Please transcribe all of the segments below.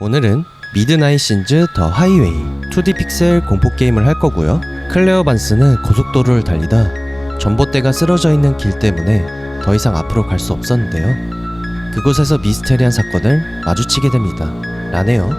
오늘은 미드나잇 신즈 더 하이웨이 2D 픽셀 공포 게임을 할 거고요. 클레어 반스는 고속도로를 달리다 전봇대가 쓰러져 있는 길 때문에 더 이상 앞으로 갈 수 없었는데요. 그곳에서 미스테리한 사건을 마주치게 됩니다. 라네요.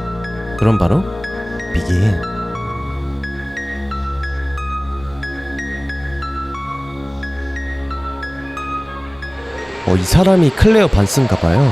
그럼 바로 비긴. 어, 이 사람이 클레어 반스인가 봐요.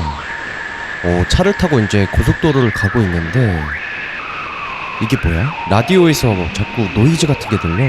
어, 차를 타고 이제 고속도로를 가고 있는데 이게 뭐야? 라디오에서 뭐 자꾸 노이즈 같은 게 들려.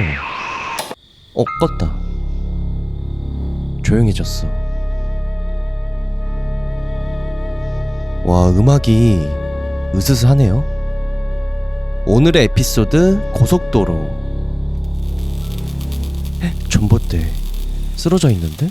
어, 껐다. 조용해졌어. 와, 음악이 으스스하네요. 오늘의 에피소드 고속도로. 헉, 전봇대 쓰러져 있는데?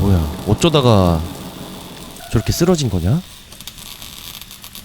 뭐야? 어쩌다가 저렇게 쓰러진 거냐?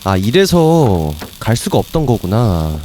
아, 이래서 갈 수가 없던 거구나.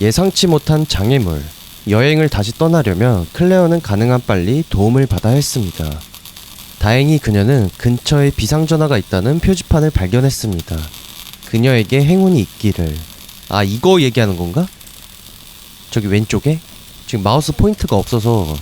예상치 못한 장애물. 여행을 다시 떠나려면 클레어는 가능한 빨리 도움을 받아야 했습니다. 다행히 그녀는 근처에 비상전화가 있다는 표지판을 발견했습니다. 그녀에게 행운이 있기를. 아, 이거 얘기하는 건가? 저기 왼쪽에? 지금 마우스 포인트가 없어서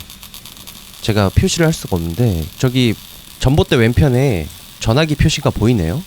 제가 표시를 할 수가 없는데 저기 전봇대 왼편에 전화기 표시가 보이네요.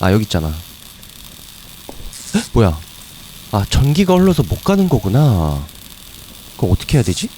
아 여기 있잖아. 헉, 뭐야? 아 전기가 흘러서 못 가는 거구나. 그럼 어떻게 해야 되지?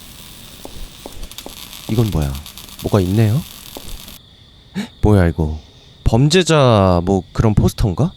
이건 뭐야? 뭐가 있네요? 헉, 뭐야 이거? 범죄자 뭐 그런 포스터인가?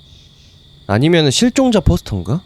아니면 실종자 포스터인가?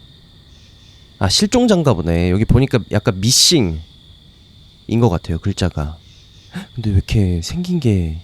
아 실종자인가 보네. 여기 보니까 약간 미싱 인 것 같아요 글자가. 헉, 근데 왜 이렇게 생긴 게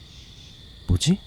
뭐지?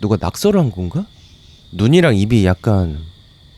누가 낙서를 한 건가? 눈이랑 입이 약간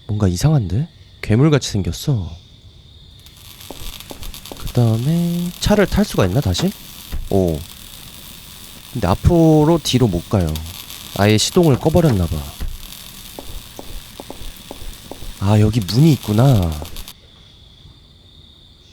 뭔가 이상한데? 괴물같이 생겼어. 그 다음에 차를 탈 수가 있나 다시? 오. 근데 앞으로 뒤로 못 가요. 아예 시동을 꺼버렸나봐. 아 여기 문이 있구나.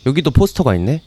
여기도 포스터가 있네.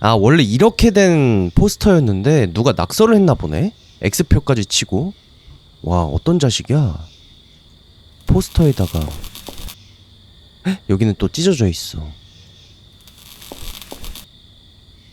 아 원래 이렇게 된 포스터였는데 누가 낙서를 했나 보네. X표까지 치고. 와 어떤 자식이야. 포스터에다가 헉, 여기는 또 찢어져 있어.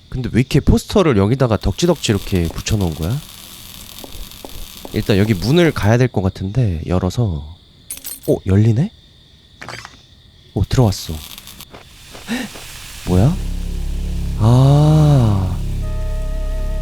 근데 왜 이렇게 포스터를 여기다가 덕지덕지 이렇게 붙여놓은 거야? 일단 여기 문을 가야 될 것 같은데 열어서 어 열리네? 오 들어왔어. 헉, 뭐야?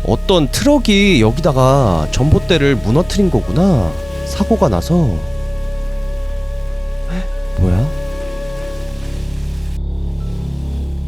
어떤 트럭이 여기다가 전봇대를 무너뜨린 거구나. 사고가 나서 헉, 뭐야?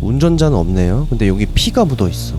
운전자는 없네요. 근데 여기 피가 묻어 있어.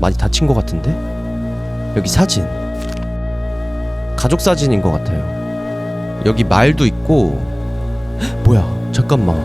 많이 다친 것 같은데? 여기 사진. 가족 사진인 것 같아요. 여기 말도 있고. 헉, 뭐야? 잠깐만.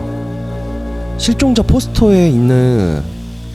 실종자 포스터에 있는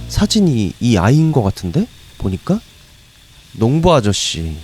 사진이 이 아이인 것 같은데? 보니까? 농부 아저씨.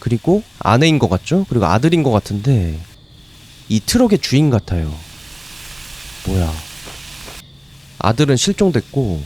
그리고 아내인 것 같죠? 그리고 아들인 것 같은데 이 트럭의 주인 같아요. 뭐야? 아들은 실종됐고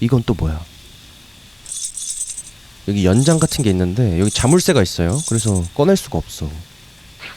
이건 또 뭐야? 여기 연장 같은 게 있는데 여기 자물쇠가 있어요. 그래서 꺼낼 수가 없어.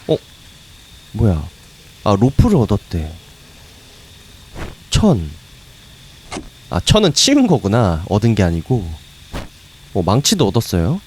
어? 뭐야? 아 로프를 얻었대. 천. 아 천은 치운 거구나. 얻은 게 아니고. 어 망치도 얻었어요.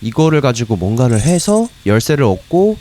이거를 가지고 뭔가를 해서 열쇠를 얻고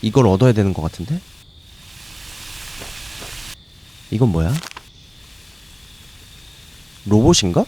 이걸 얻어야 되는 것 같은데? 이건 뭐야? 로봇인가?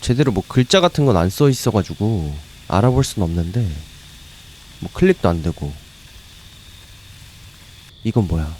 제대로 뭐 글자 같은 건 안 써 있어가지고 알아볼 순 없는데 뭐 클릭도 안 되고 이건 뭐야?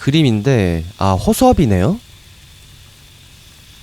그림인데 아 허수아비네요?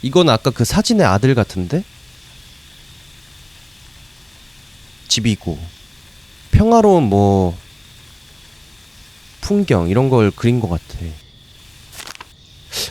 이건 아까 그 사진의 아들 같은데? 집이 있고 평화로운 뭐 풍경 이런 걸 그린 것 같아.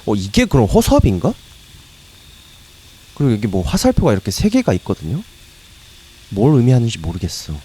어 이게 그럼 허수아비인가? 그리고 여기 뭐 화살표가 이렇게 세 개가 있거든요. 뭘 의미하는지 모르겠어.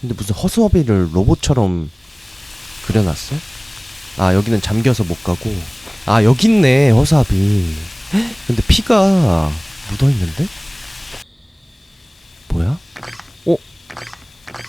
근데 무슨 허수아비를 로봇처럼 그려놨어? 아 여기는 잠겨서 못 가고 아 여기 있네 허수아비. 근데 피가 묻어있는데? 뭐야? 어?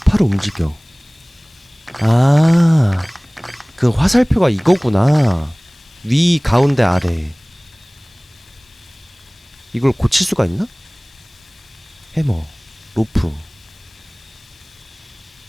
팔 움직여. 아, 그 화살표가 이거구나. 위, 가운데, 아래. 이걸 고칠 수가 있나? 해머, 로프.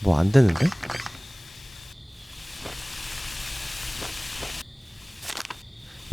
뭐 안 되는데?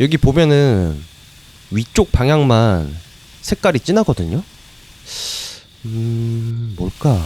여기 보면은 위쪽 방향만 색깔이 진하거든요? 음, 뭘까?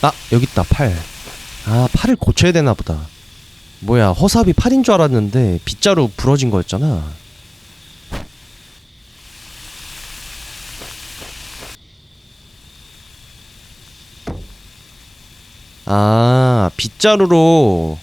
아, 여기 있다, 팔. 아, 팔을 고쳐야 되나 보다. 뭐야, 허삽이 팔인 줄 알았는데 빗자루 부러진 거였잖아. 아, 빗자루로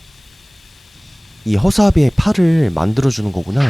이 허수아비의 팔을 만들어주는 거구나.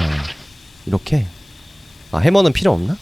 이렇게. 아, 해머는 필요 없나?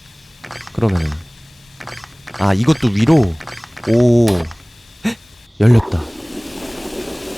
그러면은. 아, 이것도 위로. 오. 헉! 열렸다.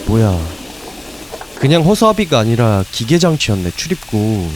뭐야. 그냥 허수아비가 아니라 기계장치였네. 출입구.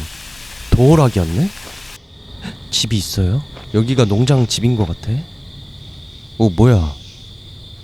도어락이었네? 헉! 집이 있어요? 여기가 농장 집인 것 같아. 오, 뭐야.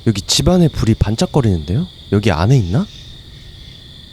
여기 집안에 불이 반짝거리는데요? 여기 안에 있나?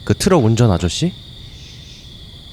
그 트럭 운전 아저씨?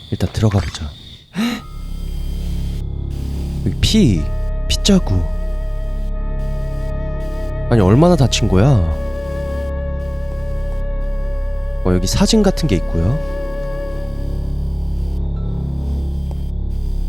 일단 들어가 보자. 여기 피, 피자구. 아니 얼마나 다친 거야? 어 여기 사진 같은 게 있고요.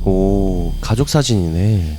오 가족 사진이네.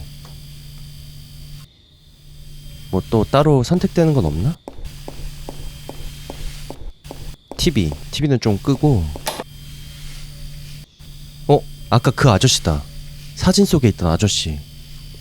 뭐 또 따로 선택되는 건 없나? TV. TV는 좀 끄고. 어? 아까 그 아저씨다. 사진 속에 있던 아저씨.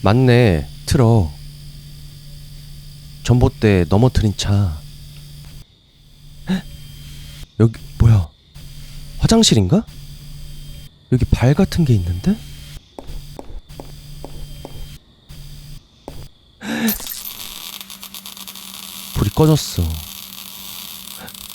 맞네. 트럭. 전봇대 넘어뜨린 차. 헉? 여기 뭐야? 화장실인가? 여기 발 같은 게 있는데? 불이 꺼졌어.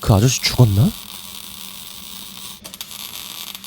그 아저씨 죽었나?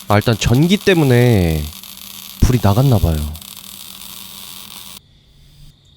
아, 일단 전기 때문에 불이 나갔나 봐요.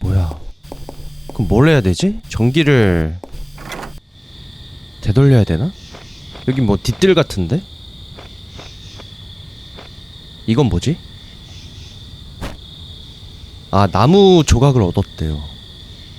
뭐야? 그럼 뭘 해야 되지? 전기를 되돌려야 되나? 여기 뭐 뒷뜰 같은데? 이건 뭐지? 아, 나무 조각을 얻었대요.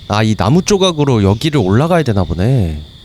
아, 이 나무 조각으로 여기를 올라가야 되나 보네.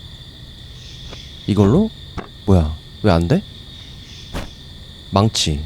이걸로? 뭐야? 왜 안 돼? 망치.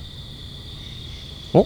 어?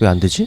왜 안 되지?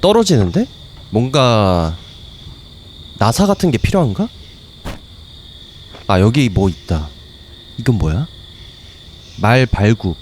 떨어지는데? 뭔가 나사 같은 게 필요한가? 아, 여기 뭐 있다. 이건 뭐야? 말 발굽.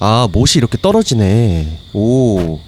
아, 못이 이렇게 떨어지네. 오.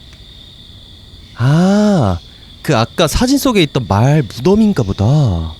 아, 그 아까 사진 속에 있던 말 무덤인가 보다.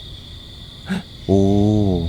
오.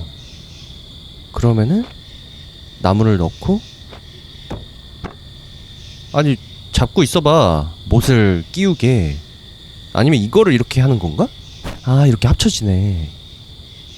그러면은 나무를 넣고? 아니 잡고 있어봐. 못을 끼우게. 아니면 이거를 이렇게 하는 건가? 아 이렇게 합쳐지네.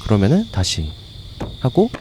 그러면은 다시 하고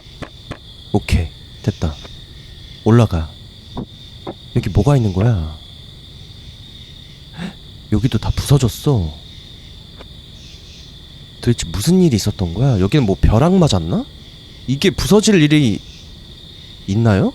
오케이. 됐다. 올라가. 여기 뭐가 있는 거야 여기도 다 부서졌어. 도대체 무슨 일이 있었던 거야? 여기는 뭐 벼락 맞았나? 이게 부서질 일이 있나요?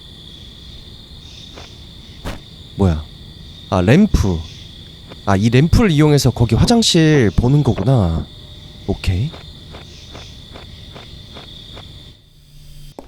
뭐야? 아, 램프. 아, 이 램프를 이용해서 거기 화장실 보는 거구나. 오케이.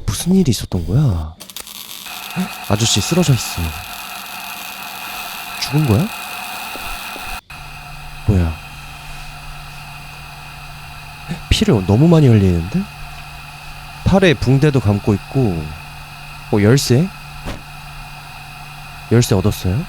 무슨 일이 있었던 거야? 헉, 아저씨 쓰러져 있어. 죽은 거야? 피를 너무 많이 흘리는데? 팔에 붕대도 감고 있고, 어 열쇠? 열쇠 얻었어요?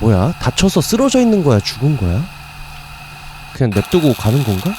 뭐야? 다쳐서 쓰러져 있는 거야? 죽은 거야? 그냥 냅두고 가는 건가?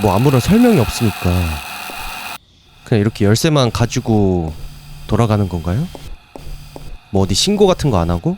뭐 아무런 설명이 없으니까 그냥 이렇게 열쇠만 가지고 돌아가는 건가요? 뭐 어디 신고 같은 거 안 하고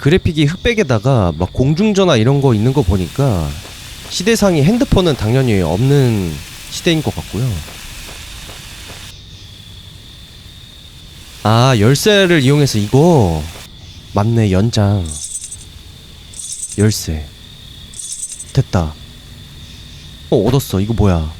그래픽이 흑백에다가 막 공중전화 이런 거 있는 거 보니까 시대상이 핸드폰은 당연히 없는 시대인 것 같고요. 아 열쇠를 이용해서 이거? 맞네 연장. 열쇠. 됐다. 어 얻었어. 이거 뭐야?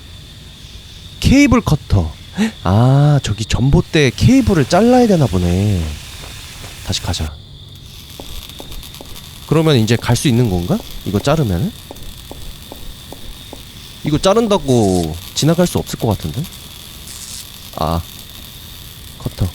케이블 커터. 아 저기 전봇대 케이블을 잘라야 되나 보네. 다시 가자 그러면 이제 갈 수 있는 건가? 이거 자르면은? 이거 자른다고 지나갈 수 없을 것 같은데? 아 커터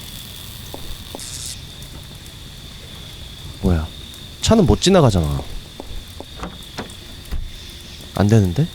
뭐야 차는 못 지나가잖아 안 되는데?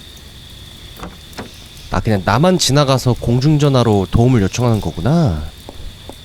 아 그냥 나만 지나가서 공중전화로 도움을 요청하는 거구나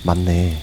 맞네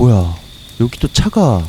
뭐야? 여기도 차가.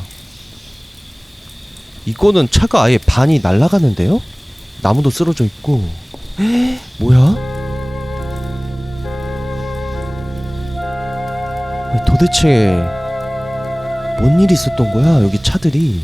이거는 차가 아예 반이 날아가는데요? 나무도 쓰러져 있고. 뭐야? 아니, 도대체 뭔 일이 있었던 거야 여기 차들이?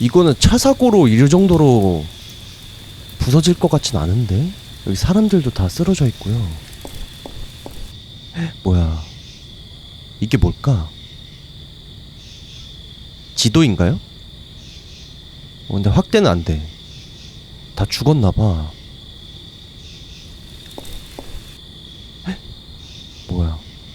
이거는 차 사고로 이럴 정도로 부서질 것 같진 않은데? 여기 사람들도 다 쓰러져 있고요. 뭐야 이게 뭘까 지도인가요? 어, 근데 확대는 안 돼. 다 죽었나봐. 뭐야?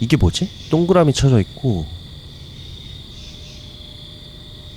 이게 뭐지? 동그라미 쳐져 있고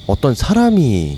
어떤 사람이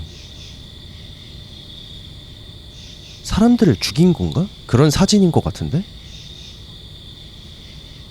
사람들을 죽인 건가? 그런 사진인 것 같은데?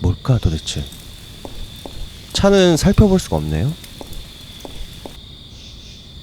뭘까 도대체? 차는 살펴볼 수가 없네요.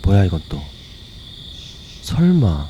뭐야 이건 또? 설마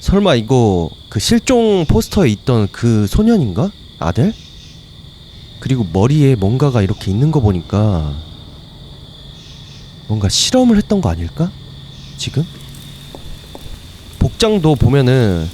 설마 이거 그 실종 포스터에 있던 그 소년인가? 아들? 그리고 머리에 뭔가가 이렇게 있는 거 보니까 뭔가 실험을 했던 거 아닐까? 지금? 복장도 보면은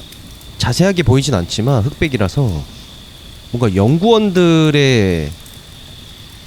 자세하게 보이진 않지만 흑백이라서 뭔가 연구원들의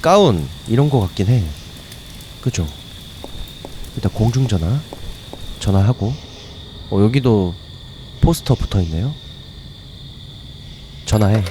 가운 이런 거 같긴 해. 그죠? 일단 공중전화 전화하고 어 여기도 포스터 붙어 있네요. 전화해.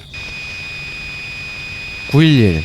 911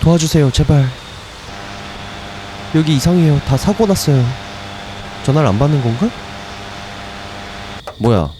도와주세요 제발. 여기 이상해요. 다 사고 났어요. 전화를 안 받는 건가? 뭐야?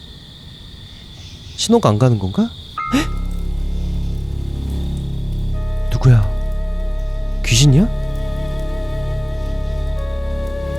신호가 안 가는 건가? 귀신이야?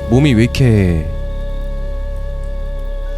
몸이 왜 이렇게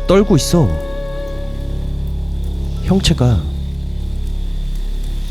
떨고 있어? 형체가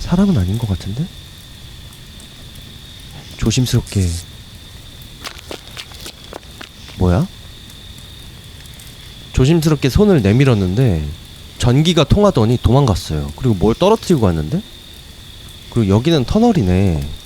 사람은 아닌 것 같은데? 조심스럽게 뭐야? 조심스럽게 손을 내밀었는데 전기가 통하더니 도망갔어요. 그리고 뭘 떨어뜨리고 갔는데? 그리고 여기는 터널이네.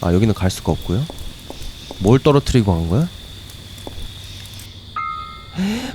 아 여기는 갈 수가 없고요. 뭘 떨어뜨리고 간 거야?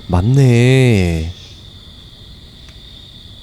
맞네.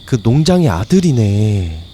그 농장의 아들이네.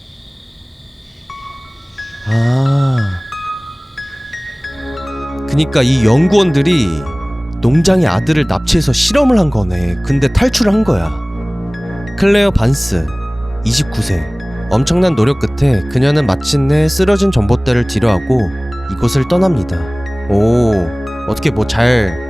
아. 그니까 이 연구원들이 농장의 아들을 납치해서 실험을 한 거네. 근데 탈출을 한 거야. 클레어 반스, 29세. 엄청난 노력 끝에 그녀는 마침내 쓰러진 전봇대를 뒤로하고 이곳을 떠납니다. 오, 어떻게 뭐 잘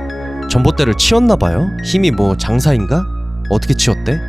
전봇대를 치웠나 봐요? 힘이 뭐 장사인가? 어떻게 치웠대?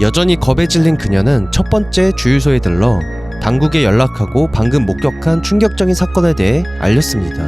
여전히 겁에 질린 그녀는 첫 번째 주유소에 들러 당국에 연락하고 방금 목격한 충격적인 사건에 대해 알렸습니다.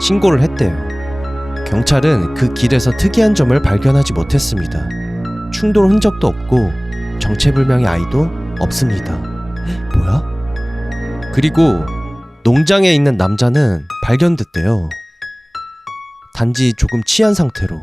신고를 했대요. 경찰은 그 길에서 특이한 점을 발견하지 못했습니다. 충돌 흔적도 없고 정체불명의 아이도 없습니다. 뭐야? 그리고 농장에 있는 남자는 발견됐대요. 단지 조금 취한 상태로.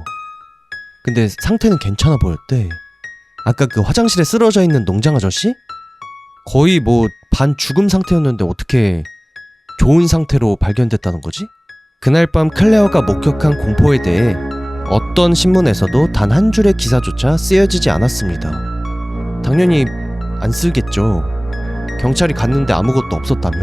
근데 상태는 괜찮아 보였대. 아까 그 화장실에 쓰러져 있는 농장 아저씨? 거의 뭐 반 죽음 상태였는데 어떻게 좋은 상태로 발견됐다는 거지? 그날 밤 클레어가 목격한 공포에 대해 어떤 신문에서도 단 한 줄의 기사조차 쓰여지지 않았습니다. 당연히 안 쓰겠죠. 경찰이 갔는데 아무것도 없었다며.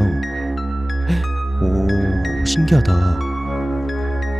오, 신기하다.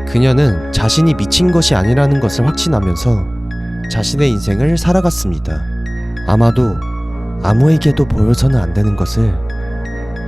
그녀는 자신이 미친 것이 아니라는 것을 확신하면서 자신의 인생을 살아갔습니다. 아마도 아무에게도 보여서는 안 되는 것을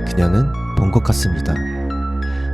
그녀는 본 것 같습니다.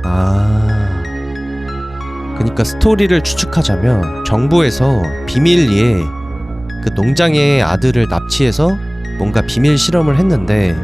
아. 그러니까 스토리를 추측하자면 정부에서 비밀리에 그 농장의 아들을 납치해서 뭔가 비밀 실험을 했는데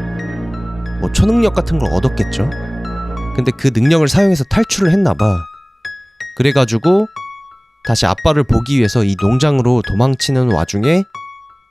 뭐 초능력 같은 걸 얻었겠죠. 근데 그 능력을 사용해서 탈출을 했나 봐. 그래가지고 다시 아빠를 보기 위해서 이 농장으로 도망치는 와중에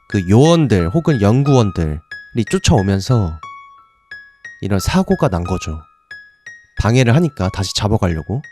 그 요원들 혹은 연구원들이 쫓아오면서 이런 사고가 난 거죠. 방해를 하니까 다시 잡아가려고.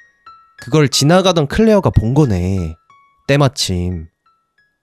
그걸 지나가던 클레어가 본 거네. 때마침.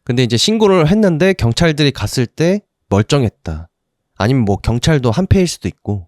근데 이제 신고를 했는데 경찰들이 갔을 때 멀쩡했다. 아니면 뭐 경찰도 한패일 수도 있고.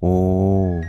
오.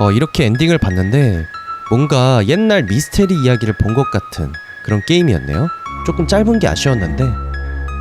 어, 이렇게 엔딩을 봤는데 뭔가 옛날 미스테리 이야기를 본 것 같은 그런 게임이었네요. 조금 짧은 게 아쉬웠는데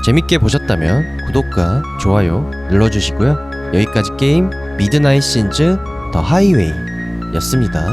재밌게 보셨다면 구독과 좋아요 눌러주시고요. 여기까지 게임 미드나잇 신즈 더 하이웨이 였습니다.